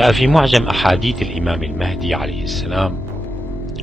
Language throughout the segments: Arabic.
جاء في معجم أحاديث الإمام المهدي عليه السلام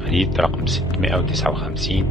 حديث رقم 659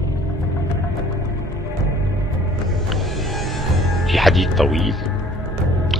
في حديث طويل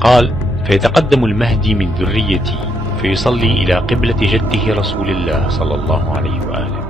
قال فيتقدم المهدي من ذريتي فيصلي إلى قبلة جده رسول الله صلى الله عليه وآله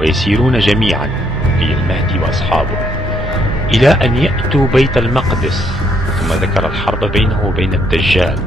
ويسيرون جميعا أي المهدي وأصحابه إلى أن يأتوا بيت المقدس ثم ذكر الحرب بينه وبين الدجال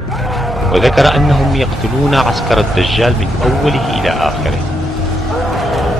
وذكر أنهم يقتلون عسكر الدجال من أوله إلى آخره.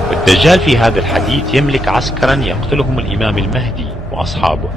والدجال في هذا الحديث يملك عسكرا يقتلهم الإمام المهدي وأصحابه.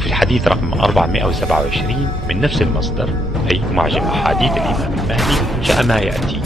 في الحديث رقم 427 من نفس المصدر أي معجم أحاديث الإمام المهدي جاء ما يأتي.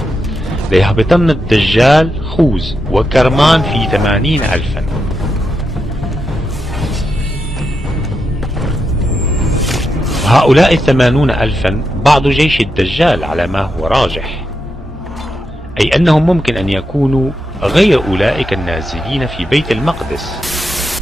ليهبطن الدجال خوز وكرمان في ثمانين ألفا. وهؤلاء الثمانون ألفا بعض جيش الدجال على ما هو راجح أي أنهم ممكن أن يكونوا غير أولئك النازلين في بيت المقدس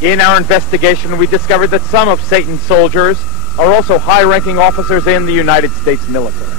In our investigation, we discovered that some of Satan's soldiers are also high-ranking officers in the United States military.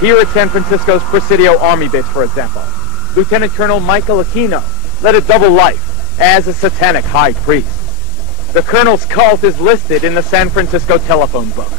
Here at San Francisco's Presidio Army Base, for example, Lieutenant Colonel Michael Aquino led a double life as a satanic high priest. The colonel's cult is listed in the San Francisco telephone book,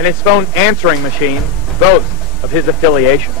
and his phone answering machine boasts of his affiliation.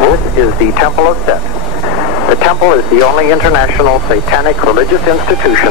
This is the Temple of Set. The temple is the only international satanic religious institution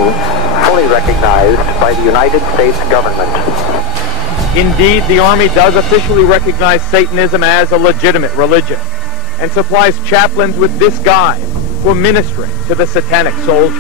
fully recognized by the United States government. Indeed, the Army does officially recognize Satanism as a legitimate religion and supplies chaplains with this guide for ministering to the satanic soldier.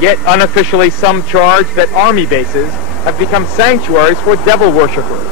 Yet unofficially some charge that Army bases have become sanctuaries for devil worshippers.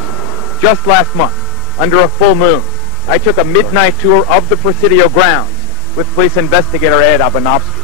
Just last month, under a full moon, I took a midnight tour of the Presidio grounds with police investigator Ed Abanovsky.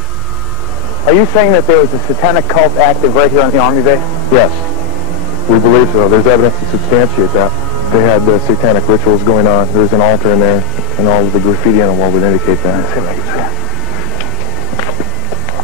Are you saying that there was a satanic cult active right here on the Army base? Yes, we believe so. There's evidence to substantiate that. They had uh, satanic rituals going on. There's an altar in there, and all of the graffiti on the wall would indicate that. Let's see if I can see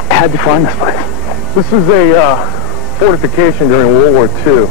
it. How'd you find this place? This is a uh, fortification during World War II.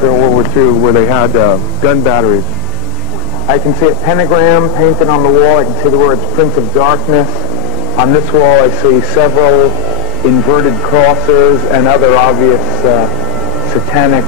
During World War II, where they had uh, gun batteries. I can see a pentagram painted on the wall. I can see the words Prince of Darkness. On this wall, I see several inverted crosses and other obvious uh, satanic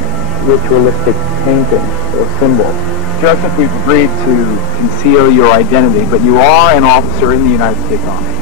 ritualistic paintings or symbols. Joseph, we've agreed to conceal your identity, but you are an officer in the United States Army.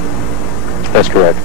That's correct.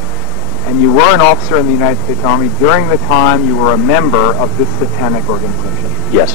And you were an officer in the United States Army during the time you were a member of this satanic organization. Yes.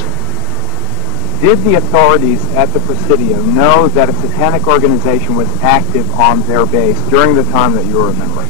Did the authorities at the Presidio know that a satanic organization was active on their base during the time that you were a member?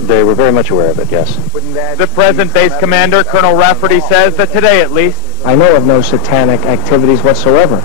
They were very much aware of it, yes. The present base commander, Colonel Rafferty, says that today at least, I know of no satanic activities whatsoever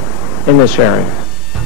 in this area.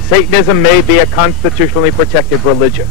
Satanism may be a constitutionally protected religion.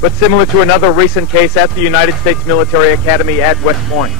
But similar to another recent case at the United States Military Academy at West Point,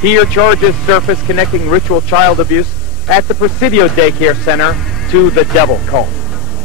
here charges surface connecting ritual child abuse at the Presidio Daycare Center to the devil cult.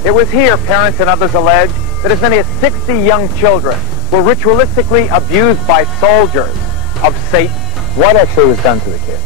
It was here, parents and others allege, that as many as 60 young children were ritualistically abused by soldiers of Satan. What actually was done to the kids?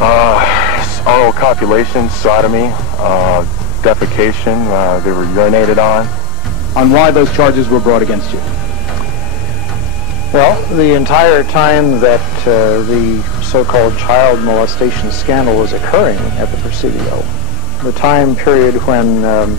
Uh, oral copulation, sodomy, uh, defecation, uh, they were urinated on. On why those charges were brought against you? Well, the entire time that uh, the so-called child molestation scandal was occurring at the Presidio, the time period when um,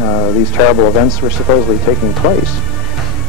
uh, these terrible events were supposedly taking place,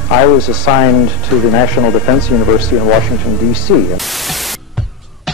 I was assigned to the National Defense University in Washington, D.C.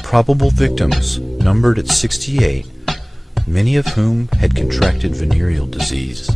Probable victims numbered at 68, many of whom had contracted venereal disease.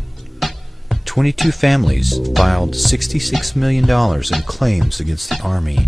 22 families filed $66 million in claims against the Army,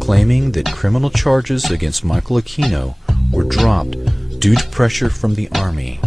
claiming that criminal charges against Michael Aquino were dropped due to pressure from the Army.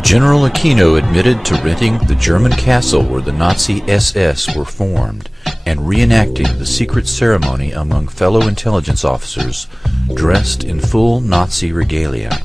General Aquino admitted to renting the German castle where the Nazi SS were formed and reenacting the secret ceremony among fellow intelligence officers dressed in full Nazi regalia.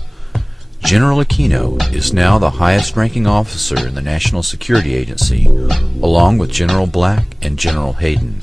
General Aquino is now the highest ranking officer in the National Security Agency, along with General Black and General Hayden.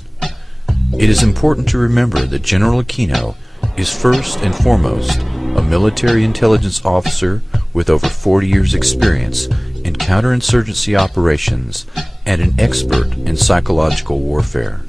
It is important to remember that General Aquino is first and foremost a military intelligence officer with over 40 years' experience in counterinsurgency operations and an expert in psychological warfare.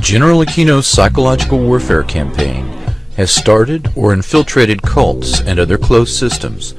General Aquino's psychological warfare campaign has started or infiltrated cults and other closed systems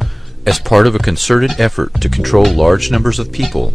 as part of a concerted effort to control large numbers of people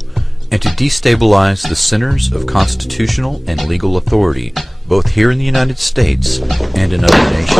and to destabilize the centers of constitutional and legal authority both here in the United States and in other nations.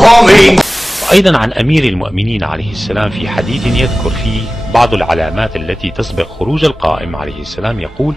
وأيضا عن أمير المؤمنين عليه السلام في حديث يذكر فيه بعض العلامات التي تسبق خروج القائم عليه السلام يقول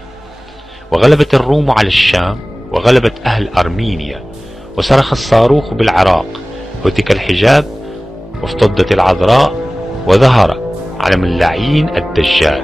وغلبت الروم على الشام وغلبت أهل أرمينيا وصرخ الصاروخ بالعراق هتك الحجاب وافتضت العذراء وظهر علم اللعين الدجال.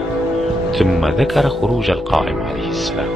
ثم ذكر خروج القائم عليه السلام.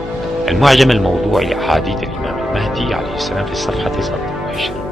المعجم الموضوعي لأحاديث الإمام المهدي عليه السلام في الصفحة 27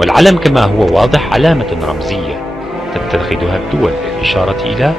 والعلم كما هو واضح علامة رمزية تتخذها الدول للإشارة إلى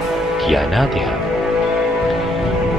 كياناتها.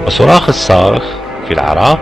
وصراخ الصارخ في العراق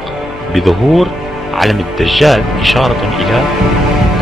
بظهور علم الدجال إشارة إلى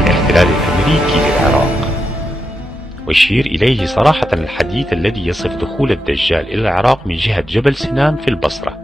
الاحتلال الأمريكي للعراق. ويشير إليه صراحة الحديث الذي يصف دخول الدجال إلى العراق من جهة جبل سنان في البصرة.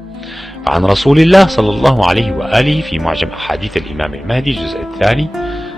فعن رسول الله صلى الله عليه وآله في معجم أحاديث الإمام المهدي الجزء الثاني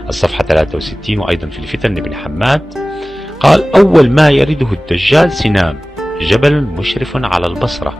الصفحة 63 وأيضا في الفتن لابن حماد قال أول ما يرده الدجال سنام جبل مشرف على البصرة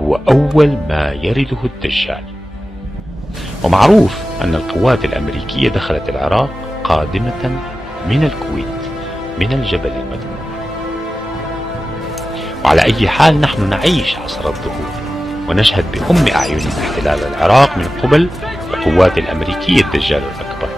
هو أول ما يرده الدجال. ومعروف أن القوات الأمريكية دخلت العراق قادمة من الكويت. من الجبل المدمور. وعلى أي حال نحن نعيش عصر الظهور ونشهد بأم أعيننا احتلال العراق من قبل القوات الأمريكية الدجال الأكبر.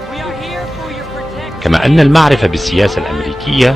كما أن المعرفة بالسياسة الأمريكية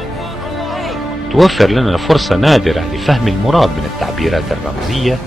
توفر لنا فرصة نادرة لفهم المراد من التعبيرات الرمزية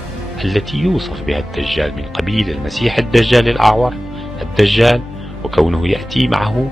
التي يوصف بها الدجال من قبيل المسيح الدجال الأعور الدجال وكونه يأتي معه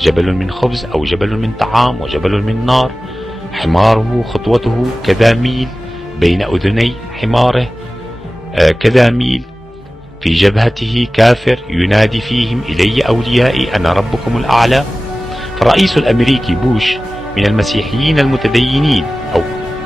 جبل من خبز أو جبل من طعام وجبل من نار. حماره خطوته كذا ميل بين أذني حماره آه كذا ميل في جبهته كافر ينادي فيهم إلي أوليائي أنا ربكم الأعلى. فالرئيس الأمريكي بوش من المسيحيين المتدينين أو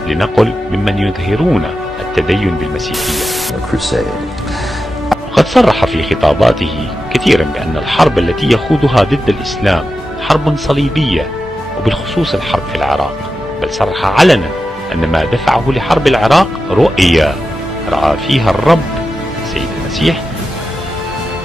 لنقل ممن يظهرون التدين بالمسيحية. وقد صرح في خطاباته كثيرا بأن الحرب التي يخوضها ضد الإسلام حرب صليبية وبالخصوص الحرب في العراق بل صرح علنا أن ما دفعه لحرب العراق رؤية رأى فيها الرب سيد المسيح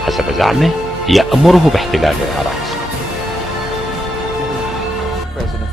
حسب زعمه يأمره باحتلال العراق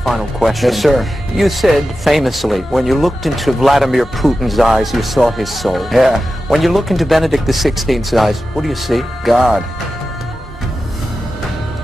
final question. Yes, sir. You said famously, when you looked into Vladimir Putin's eyes, you saw his soul. Yeah. When you look into Benedict XVI's eyes, what do you see? God.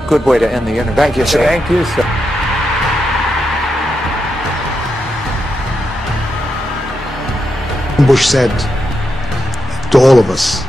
Good way to end the interview. Thank you, sir. Thank you, sir. Bush said to all of us,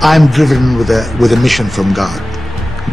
I'm driven with a, with a mission from God.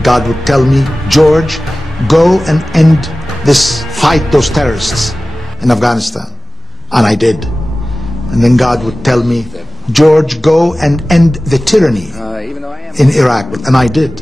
God would tell me, George, go and end this, fight those terrorists in Afghanistan. And I did. And then God would tell me, George, go and end the tyranny in Iraq. And I did.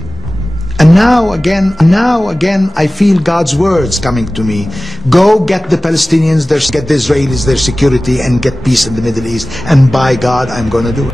And now again, now again, I feel God's words coming to me. Go get the Palestinians, their, get the Israelis their security and get peace in the Middle East. And by God, I'm going to do it.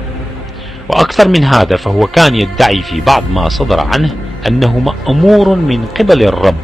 وأكثر من هذا فهو كان يدعي في بعض ما صدر عنه أنه مأمور من قبل الرب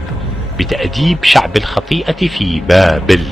بتأديب شعب الخطيئة في بابل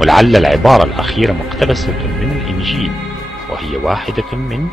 ولعل العبارة الأخيرة مقتبسة من الإنجيل وهي واحدة من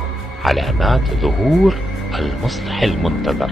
علامات ظهور المصلح المنتظر.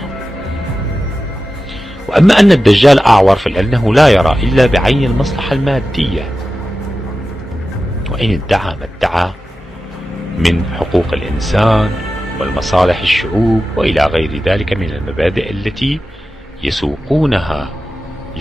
وأما أن الدجال أعور فلأنه لا يرى إلا بعين المصلحة المادية. وإن ادعى ما ادعى من حقوق الإنسان والمصالح الشعوب وإلى غير ذلك من المبادئ التي يسوقونها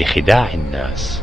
لخداع الناس.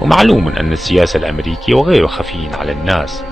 ومعلوم أن السياسة الأمريكية وغير خفي على الناس.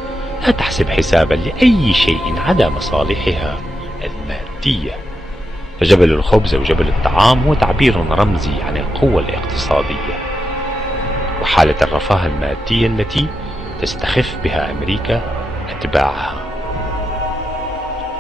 لا تحسب حسابا لأي شيء عدا مصالحها المادية. فجبل الخبز أو جبل الطعام هو تعبير رمزي عن القوة الاقتصادية. وحالة الرفاه المادية التي تستخف بها أمريكا أتباعها.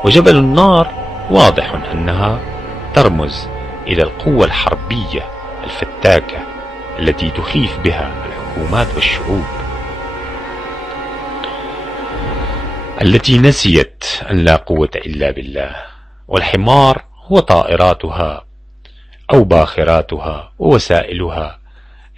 وجبل النار واضح أنها ترمز إلى القوة الحربية الفتاكة التي تخيف بها الحكومات والشعوب. التي نسيت أن لا قوة إلا بالله والحمار هو طائراتها أو باخراتها ووسائلها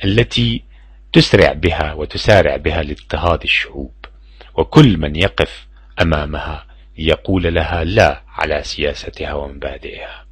التي تسرع بها وتسارع بها لاضطهاد الشعوب. وكل من يقف أمامها يقول لها لا على سياستها ومبادئها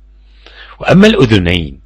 وأما الأذنين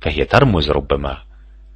فهي ترمز ربما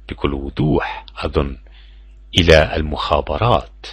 بكل وضوح أظن إلى المخابرات.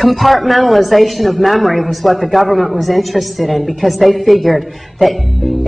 Compartmentalization of memory was what the government was interested in because they figured that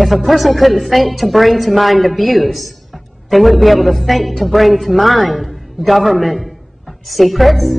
if a person couldn't think to bring to mind abuse, they wouldn't be able to think to bring to mind government secrets,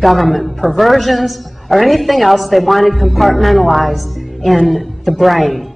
government perversions, or anything else they wanted compartmentalized in the brain.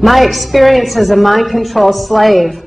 My experience as a mind control slave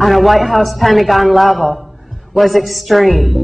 on a White House Pentagon level was extreme.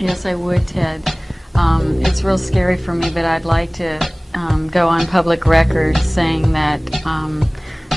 Yes, I would, Ted. Um, it's real scary for me, but I'd like to um, go on public record saying that um,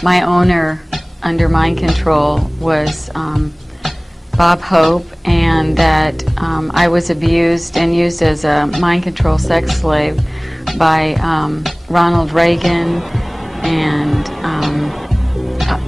my owner under mind control was um, Bob Hope, and that um, I was abused and used as a mind control sex slave by Ronald Reagan and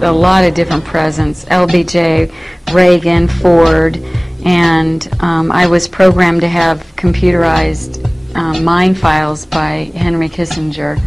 a lot of different presidents, LBJ, Reagan, Ford, and um, I was programmed to have computerized um, mind files by Henry Kissinger,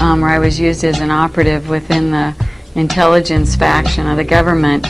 um, where I was used as an operative within the intelligence faction of the government,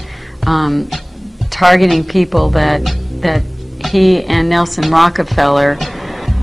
um, targeting people that that he and Nelson Rockefeller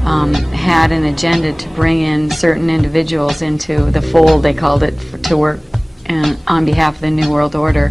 um, had an agenda to bring in certain individuals into the fold, they called it, to work and on behalf of the New World Order.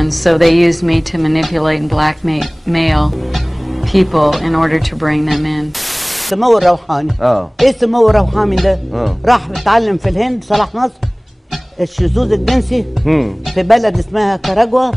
And so they used me to manipulate and blackmail people in order to bring them in. سمو الروحاني آه إيه سمو الروحاني ده آه راح اتعلم في الهند صلاح نصر. الشذوذ الجنسي. في بلد اسمها كاراجوا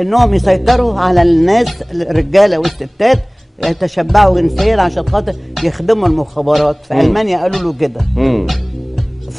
إنهم يسيطروا على الناس الرجالة والستات يتشبعوا جنسيا عشان خاطر يخدموا المخابرات. في مم. ألمانيا قالوا له كده.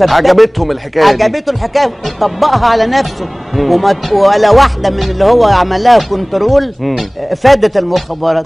عجبتهم الحكاية دي عجبته الحكاية وطبقها على نفسه مم. وما ولا واحدة من اللي هو عمل لها كنترول مم. فادت المخابرات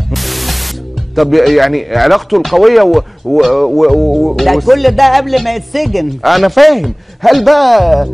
طب يعني علاقته القوية و... و... و... و... ده. كل ده قبل ما يتسجن أنا فاهم هل بقى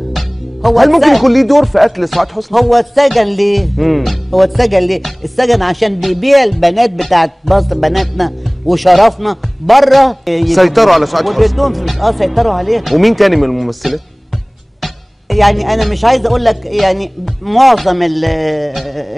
هو هل ممكن يكون ليه دور في قتل سعاد حسني هو اتسجن ليه؟ امم هو اتسجن ليه؟ اتسجن عشان بيبيع البنات بتاعت مصر بناتنا وشرفنا بره سيطروا على سعاد حسني. وبيدوهم فلوس. آه سيطروا عليها ومين تاني من الممثلات يعني أنا مش عايز أقول لك يعني معظم ال-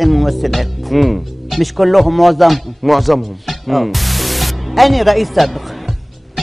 الممثلات. امم مش كلهم معظمهم. معظمهم. امم اني رئيس سابق.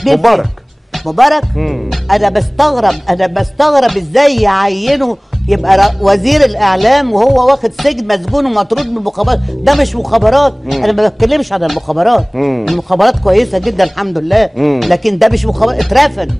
مبارك؟ مبارك؟ امم أنا بستغرب أنا بستغرب إزاي يعينوا يبقى وزير الإعلام وهو واخد سجن مسجون ومطرود من المخابرات ده مش مخابرات. مم. أنا ما بتكلمش عن المخابرات. مم. المخابرات كويسة جدا الحمد لله. مم. لكن ده مش مخابرات. اترفد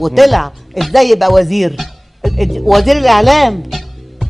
وطلع. إزاي يبقى وزير؟ وزير الإعلام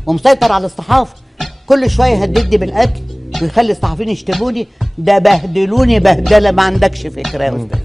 ومسيطر على الصحافة. كل شوية يهددني بالقتل ويخلي الصحفيين يشتموني. ده بهدلوني بهدلة. ما عندكش فكرة يا أستاذ.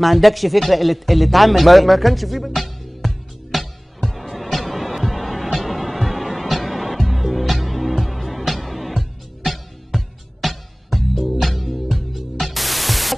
ما عندكش فكرة اللي اللي اتعمل ما. ما كانش فيه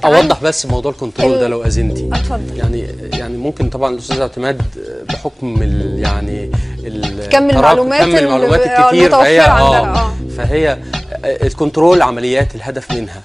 أوضح بس موضوع ال control ده لو أذنتي. اتفضل. يعني يعني ممكن طبعا الأستاذ اعتماد بحكم ال يعني ال كم المعلومات كم المعلومات ال- الكتير فهي عندنا، آه آه. فهي آه، ال control عمليات الهدف منها.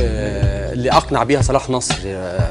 آه، اللي أقنع بيها صلاح نصر آه،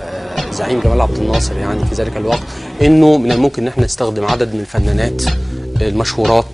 زعيم جمال عبد الناصر يعني في ذلك الوقت إنه من الممكن إن إحنا نستخدم عدد من الفنانات المشهورات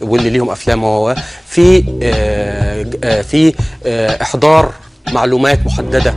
واللي ليهم أفلام و في آه، آه، في آه، إحضار معلومات محددة.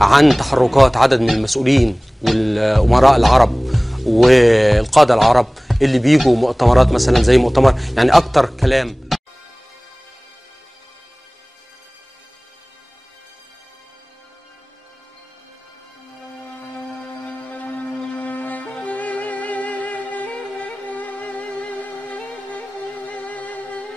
عن تحركات عدد من المسؤولين والأمراء العرب والقادة العرب اللي بيجوا مؤتمرات مثلا زي مؤتمر يعني أكتر كلام